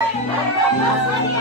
ありがとうござ。